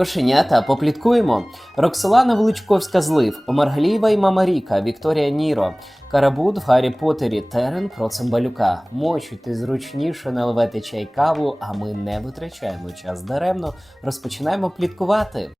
Кошенята, попліткуємо. Роксолана Величковська злив, Омар Галієва і Мамаріка, Вікторія Ніро, Карабут в Гаррі Поттері, Терен про Цимбалюка. Мочуйте зручніше, наливайте чай каву, а ми не витрачаємо час даремно. Розпочинаємо пліткувати.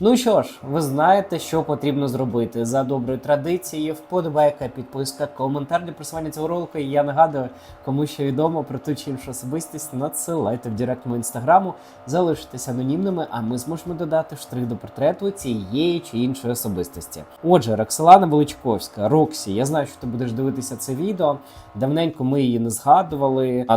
Ну що ж, ви знаєте, що потрібно зробити за доброю традицією. Вподобайка, підписка, коментар для просування цього ролику. І я нагадую, кому ще відомо про ту чи іншу особистість, надсилайте в директ мого інстаграму, залишитесь анонімними, а ми зможемо додати штрих до портрету цієї чи іншої особистості. Отже, Роксолана Величковська, Роксі, я знаю, що ти будеш дивитися це відео. Давненько ми її не згадували, а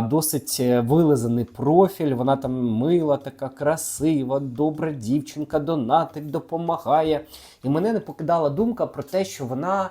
досить е, вилизаний профіль. Вона там мила, така красива, добра дівчинка, донатить, допомагає. І мене не покидала думка про те, що вона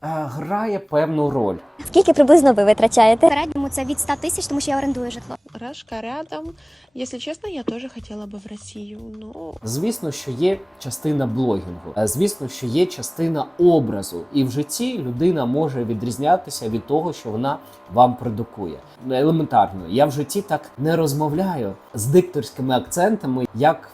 грає певну роль. Скільки приблизно ви витрачаєте? В середньому це від 100 тисяч, тому що я орендую житло. Рашка рядом. Если честно, я тоже хотела бы в Россию, но Звісно, що є частина блогінгу, Е, звісно, що є частина образу, і в житті людина може відрізнятися від того, що вона вам продукує. Елементарно, я в житті так не розмовляю з дикторськими акцентами, як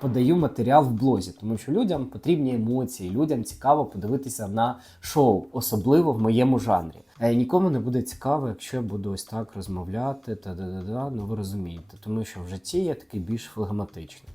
подаю матеріал в блозі, тому що людям потрібні емоції, людям цікаво подивитися на шоу, особливо в моєму жанрі. Е, Нікому не буде цікаво, якщо я буду ось так розмовляти, та да да да ну ви розумієте, тому що в житті я такий більш флегматичний.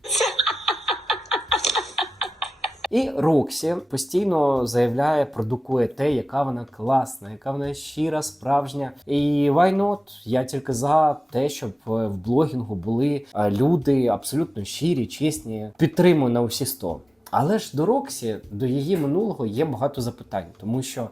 І Роксі постійно заявляє, продукує те, яка вона класна, яка вона щира, справжня. І why not? Я тільки за те, щоб е, в блогінгу були е, люди абсолютно щирі, чесні. Підтримую на усі 100. Але ж до Роксі, до її минулого є багато запитань, тому що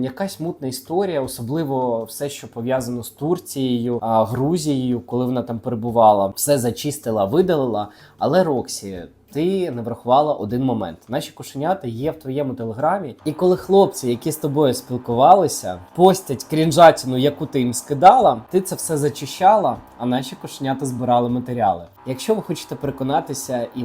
якась мутна історія, особливо все, що пов'язано з Турцією, Грузією, коли вона там перебувала, все зачистила, видалила. Але Роксі, ти не врахувала один момент. Наші кошенята є в твоєму телеграмі, і коли хлопці, які з тобою спілкувалися, постять крінжатину, яку ти їм скидала, ти це все зачищала, а наші кошенята збирали матеріали. Якщо ви хочете переконатися і,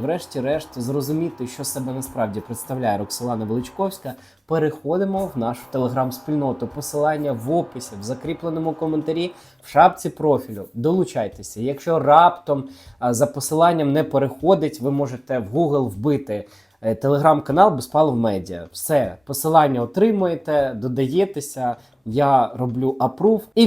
врешті-решт, зрозуміти, що себе насправді представляє Роксолана Величковська, переходимо в нашу телеграм-спільноту. Посилання в описі, в закріпленому коментарі, в шапці профілю. Долучайтеся. Якщо раптом за посиланням не переходить, ви можете в Google вбити. е, Телеграм-канал Безпалов Медіа. Все, посилання отримуєте, додаєтеся. Я роблю апрув і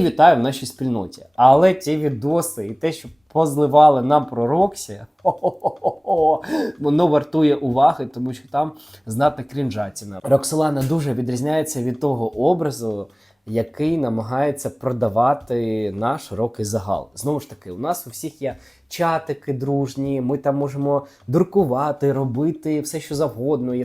вітаю в нашій спільноті. Але ті відоси і те, що позливали нам про Роксі, хо-хо-хо-хо, воно вартує уваги, тому що там знатна крінжатіна. Роксолана дуже відрізняється від того образу, який намагається продавати на широкий загал. Знову ж таки, у нас у всіх є чатики дружні, ми там можемо друкувати, робити все, що завгодно. Я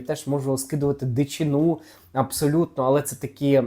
теж можу скидувати дичину абсолютно, але це такі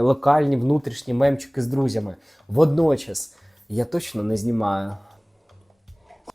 локальні внутрішні мемчики з друзями. Водночас я точно не знімаю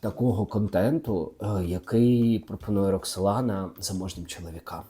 такого контенту, е, який пропонує Роксолана заможнім чоловікам.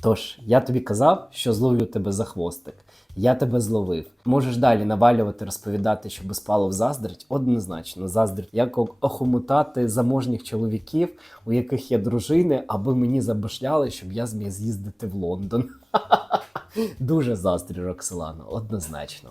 Тож, я тобі казав, що зловлю тебе за хвостик. Я тебе зловив. Можеш далі навалювати, розповідати, що безпалов заздрить. Однозначно, заздрить. Як охомутати заможніх чоловіків, у яких є дружини, аби мені забашляли, щоб я зміг з'їздити в Лондон. Дуже заздрю, Роксолана, однозначно.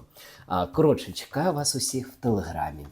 Коротше, чекаю вас усіх в телеграмі.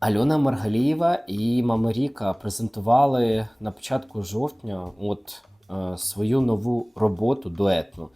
Альона Маргалієва і Мама Ріка презентували на початку жовтня от е, свою нову роботу дуетну.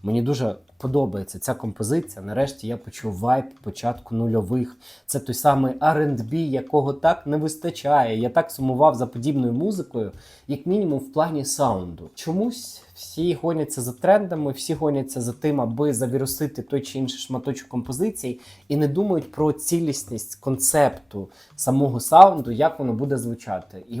Мені дуже подобається ця композиція. Нарешті я почув вайб початку нульових. Це той самий R&B, якого так не вистачає. Я так сумував за подібною музикою, як мінімум в плані саунду. Чомусь всі гоняться за трендами, всі гоняться за тим, аби завірусити той чи інший шматочок композицій, і не думають про цілісність концепту самого саунду, як воно буде звучати. І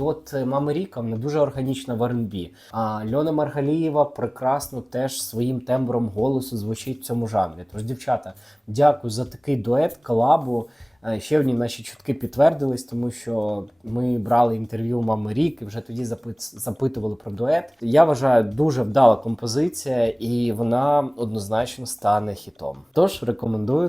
от е, Мама Ріка вона дуже органічна в R&B. А Льона Маргалієва прекрасно теж своїм тембром голосу звучить в цьому жанрі. Тож, дівчата, дякую за такий дует, колабу. Е, Ще одні наші чутки підтвердились, тому що ми брали інтерв'ю мами Рік і вже тоді запитували про дует. Я вважаю, дуже вдала композиція, і вона однозначно стане хітом. Тож рекомендую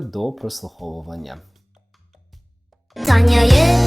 до прослуховування. Таня є,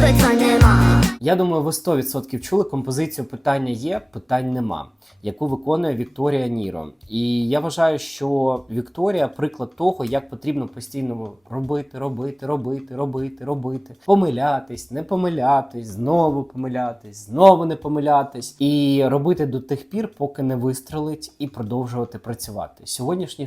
питань нема. Я думаю, ви 100% чули композицію Питання є, питань нема, яку виконує Вікторія Ніро. І я вважаю, що Вікторія приклад того, як потрібно постійно робити, робити, робити, робити, робити, помилятись, не помилятись, знову помилятись, знову не помилятись, і робити до тих пір, поки не вистрелить, і продовжувати працювати. Сьогоднішній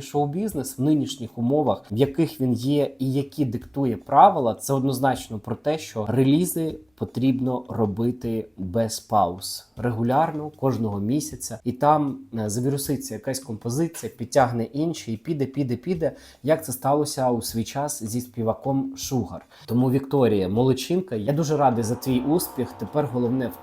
шоу-бізнес в нинішніх умовах, в яких він є, і які диктує правила, це однозначно про те, що релізи потрібно робити без пауз регулярно кожного місяця, і там е, завіруситься якась композиція, підтягне інші, і піде, піде, піде. Як це сталося у свій час зі співаком Шугар. Тому Вікторія, молодчинка, я дуже радий за твій успіх. Тепер головне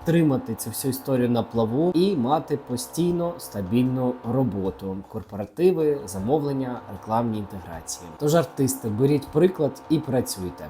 втримати цю всю історію на плаву і мати постійно стабільну роботу, корпоративи, замовлення, рекламні інтеграції. Тож, артисти, беріть приклад і працюйте.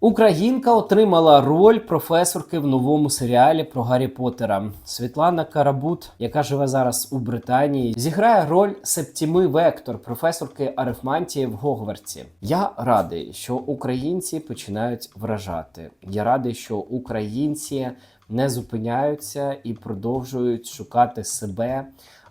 Українка отримала роль професорки в новому серіалі про Гаррі Поттера. Світлана Карабут, яка живе зараз у Британії, зіграє роль Септіми Вектор, професорки арифмантії в Гогвартсі. Я радий, що українці починають вражати. Я радий, що українці не зупиняються і продовжують шукати себе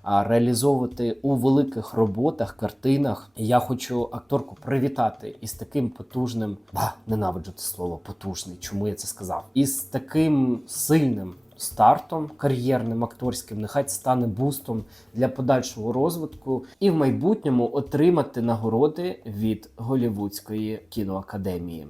реалізовувати у великих роботах, картинах. Я хочу акторку привітати із таким потужним, ба, ненавиджу це слово потужний. Чому я це сказав? Із таким сильним. Стартом кар'єрним акторським нехай стане бустом для подальшого розвитку і в майбутньому отримати нагороди від Голівудської кіноакадемії.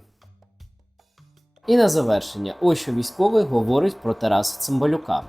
І на завершення, ось що військовий говорить про Тараса Цимбалюка.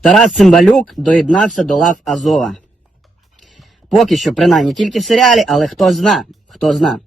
Тарас Цимбалюк доєднався до лав Азова. Поки що, принаймні, тільки в серіалі, але хто зна, хто зна.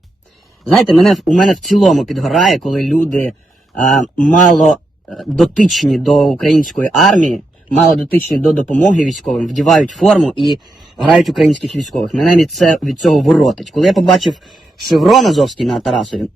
Знаєте, мене, у мене в цілому підгорає, коли люди а, мало е, дотичні до української армії, мало дотичні до допомоги військовим, вдівають форму і грають українських військових. Мене від, це, від цього воротить. Коли я побачив шеврон Азовський на Тарасові,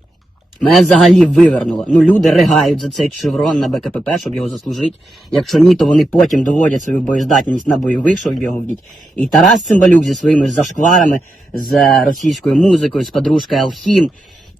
Мене взагалі вивернуло. Ну, люди ригають за цей шеврон на БКПП, щоб його заслужити. Якщо ні, то вони потім доводять свою боєздатність на бойових, щоб його вдіть. І Тарас Цимбалюк зі своїми зашкварами, з російською музикою, з подружкою Алхім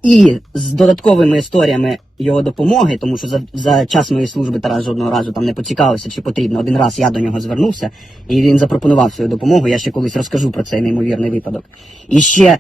і з додатковими історіями його допомоги, тому що за, за час моєї служби Тарас жодного разу там не поцікавився, чи потрібно. Один раз я до нього звернувся, і він запропонував свою допомогу. Я ще колись розкажу про цей неймовірний випадок. І ще е,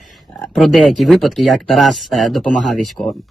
про деякі випадки, як Тарас е, допомагав військовим.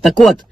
Так от,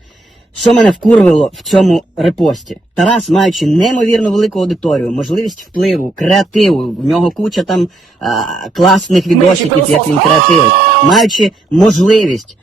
що мене вкурвило в цьому репості? Тарас, маючи неймовірно велику аудиторію, можливість впливу, креативу, в нього куча там а, класних відосиків, як він креативить, маючи можливість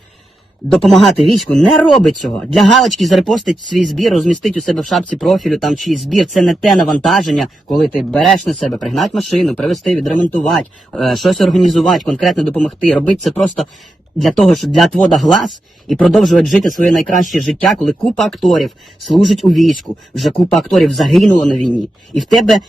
допомагати війську, не робить цього. Для галочки зарепостить свій збір, розмістить у себе в шапці профілю, там чий збір. Це не те навантаження, коли ти береш на себе, пригнати машину, привезти, відремонтувати, е, щось організувати, конкретно допомогти. Робити це просто для того, щоб для отвода глаз і продовжувати жити своє найкраще життя, коли купа акторів служить у війську, вже купа акторів загинуло на війні, і в тебе.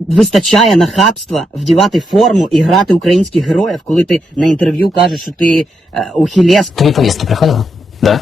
Вистачає нахабства вдівати форму і грати українських героїв, коли ти на інтерв'ю кажеш, що ти е, ухілес, Тобі повістки приходило? Да.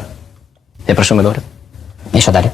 Я прошу медогляд. І що далі?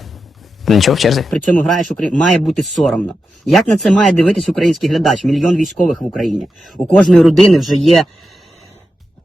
Нічого в черзі. при цьому граєш Украї... має бути соромно. Як на це має дивитись український глядач? Мільйон військових в Україні. У кожної родини вже є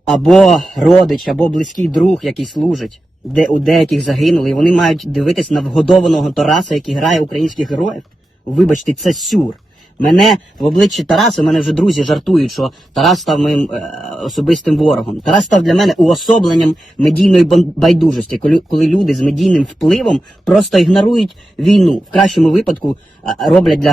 або родич, або близький друг, який служить, де у деяких загинули, і вони мають дивитись на вгодованого Тараса, який грає українських героїв. Вибачте, це сюр. Мене в обличчі Тараса, мене вже друзі жартують, що Тарас став моїм е, особистим ворогом. Тарас став для мене уособленням медійної байдужості, коли, коли люди з медійним впливом просто ігнорують війну. В кращому випадку е, роблять для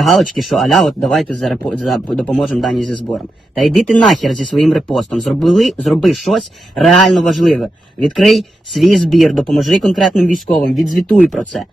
галочки, що аля, от давайте за, репо- за допоможемо дані зі збором. Та йди ти нахер зі своїм репостом. Зробили, зроби щось реально важливе. Відкрий свій збір, допоможи конкретним військовим, відзвітуй про це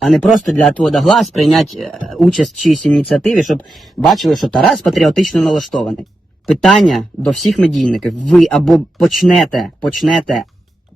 а не просто для отвода глаз прийняти е, участь в чиїсь ініціативі, щоб бачили, що Тарас патріотично налаштований. Питання до всіх медійників: ви або почнете, почнете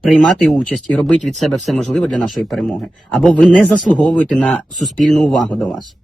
приймати участь і робити від себе все можливе для нашої перемоги, або ви не заслуговуєте на суспільну увагу до вас.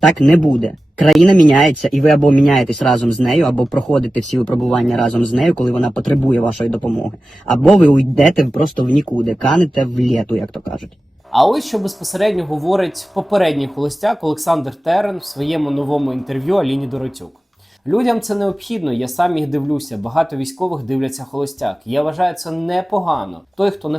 Так не буде. Країна міняється, і ви або міняєтесь разом з нею, або проходите всі випробування разом з нею, коли вона потребує вашої допомоги, або ви уйдете просто в нікуди, канете в літу, як то кажуть. А ось що безпосередньо говорить попередній холостяк Олександр Терен в своєму новому інтерв'ю Аліні Доротюк. Людям це необхідно. Я сам їх дивлюся. Багато військових дивляться холостяк. Я вважаю це непогано. Той, хто не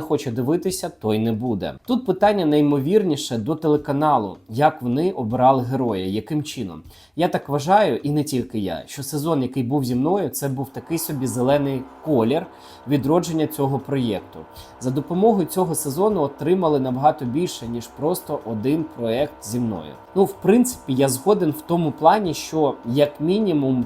хоче дивитися, той не буде. Тут питання неймовірніше до телеканалу, як вони обирали героя, яким чином. Я так вважаю, і не тільки я, що сезон, який був зі мною, це був такий собі зелений колір відродження цього проєкту. За допомогою цього сезону отримали набагато більше, ніж просто один проєкт зі мною. Ну, в принципі, я згоден в тому плані, що як мінімум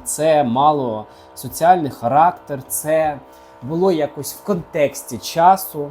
це мало соціальний характер, це було якось в контексті часу.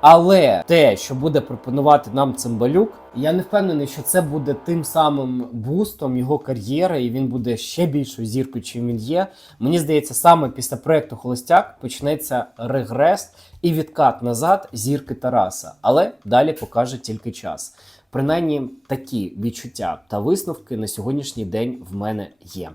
Але те, що буде пропонувати нам Цимбалюк, я не впевнений, що це буде тим самим бустом його кар'єри, і він буде ще більшою зіркою, чим він є. Мені здається, саме після проекту Холостяк почнеться регрес і відкат назад зірки Тараса. Але далі покаже тільки час. Принаймні такі відчуття та висновки на сьогоднішній день в мене є.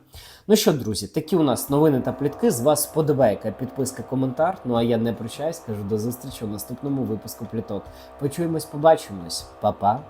Ну що, друзі, такі у нас новини та плітки. З вас сподобайка, підписка, коментар. Ну а я не прощаюсь, кажу до зустрічі у наступному випуску пліток. Почуємось, побачимось, Па-па!